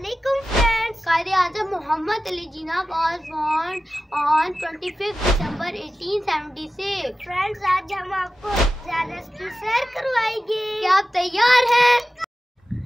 Assalamualaikum, friends. Qaid Azam Muhammad Ali Jinnah was born on 25th December 1876. Friends आज हम आपको ज़्यादा की करवाएँगे क्या आप तैयार हैं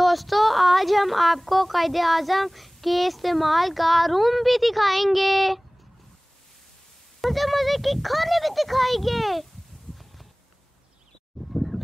दोस्तों आज हम आपको कायद आज़म के इस्तेमाल का रूम भी दिखाएँगे मज़े मज़े के खाने भी दिखाएँगे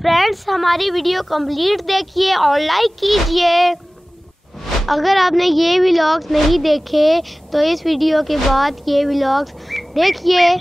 फ्रेंड्स हमारी वीडियो कंप्लीट देखिए और लाइक कीजिए अगर आपने ये व्लॉग्स नहीं देखे तो इस वीडियो के बाद ये व्लॉग्स देखिए।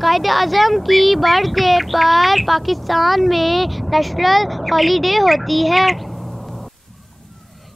कायद अजम की बर्थडे पर पाकिस्तान में नेशनल हॉलीडे होती है।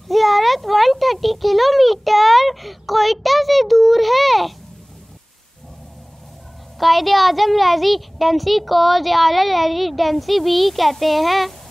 जियारत 130 किलोमीटर कोयटा से दूर है। कायद आज़म रेजिडेंसी को जियारा रेजिडेंसी भी कहते हैं।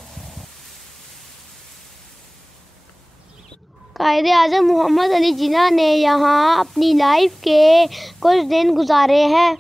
कायद अजम मोहम्मद अली जिना ने यहाँ अपनी लाइफ के कुछ दिन गुजारे हैं।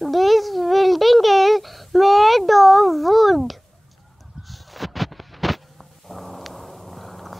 This building is made of wood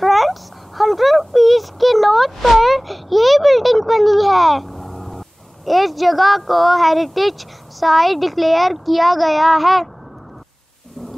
friends hundred rupees के नोट पर ये बिल्डिंग बनी है। इस जगह को हेरिटेज साइट डिक्लेयर किया गया है।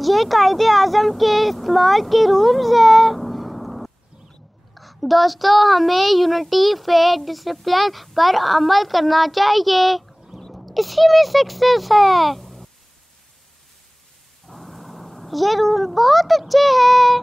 ये कायदे आज़म के इस्तेमाल के रूम्स हैं। दोस्तों, हमें यूनिटी फेथ डिसिप्लिन पर अमल करना चाहिए। इसी में सक्सेस है। ये रूम बहुत अच्छे हैं।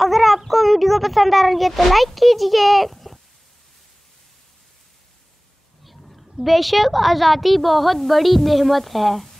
अगर आपको वीडियो पसंद आ रही है तो लाइक कीजिए। बेशक आज़ादी बहुत बड़ी नेमत है।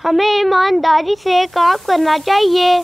हमें ईमानदारी से काम करना चाहिए।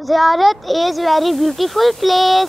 ज़ियारत इज़ वेरी ब्यूटीफुल प्लेस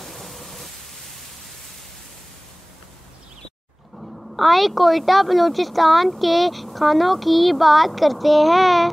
आए कोयटा बलूचिस्तान के खानों की बात करते हैं।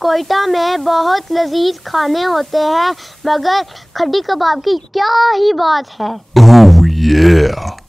कोयटा में बहुत लजीज खाने होते हैं मगर खड्डी कबाब की क्या ही बात है। Oh, yeah.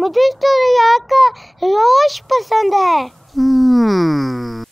मुझे तो यहाँ का रोश पसंद है। hmm.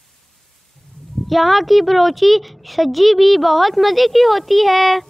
यहाँ की बरोची सब्ज़ी भी बहुत मज़े की होती है।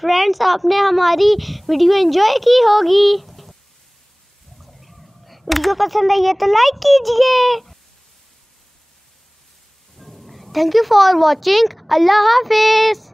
फ्रेंड्स आपने हमारी वीडियो एंजॉय की होगी। वीडियो पसंद आई है तो लाइक कीजिए। थैंक यू फॉर वॉचिंग अल्लाह हाफिज़।